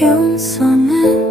용서는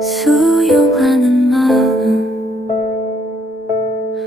수용하는 마음.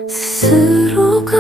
스스로가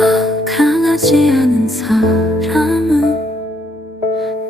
강하지 않은 사람은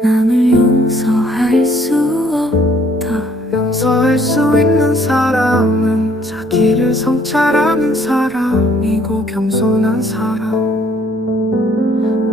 남을 용서할 수 없다. 용서할 수 있는 사람은 자기를 성찰하는 사람이고 겸손한 사람.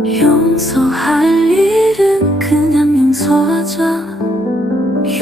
용서할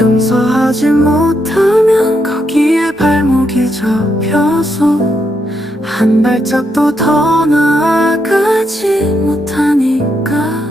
용서하지 못하면 거기에 발목이 잡혀서 한 발짝도 더 나아가지 못하니까.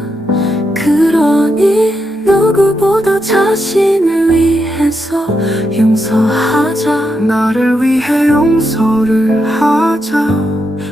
그러니 누구보다 자신을 위해서 용서하자. 나를 위해 용서를 하자.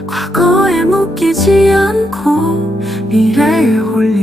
과거에 묶이지 않고 미래에 않아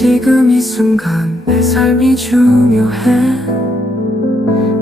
지금 이 순간 내 삶이 중요해.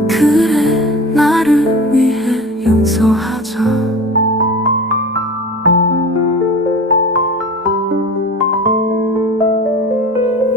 그래 나를 위해 용서하자.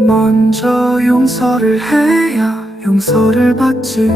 먼저 용서를 해야 용서를 받지.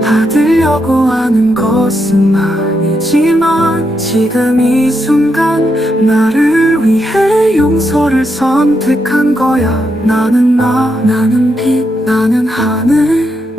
받으려고 하는 것은 아니지만 지금 이 순간 나를 위해 용서를 선택한 거야. 나는 나 나는 빛 나는 하늘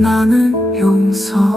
나는 용서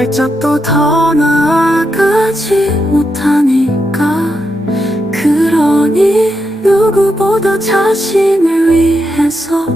발짝도 더 나아가지 못하니까. 그러니 누구보다 자신을 위해서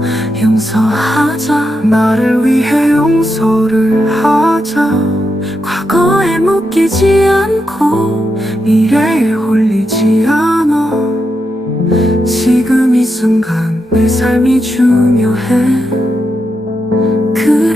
용서하자. 나를 위해 용서를 하자. 과거에 묶이지 않고 미래에 홀리지 않아. 지금 이 순간 내 삶이 중요해. 그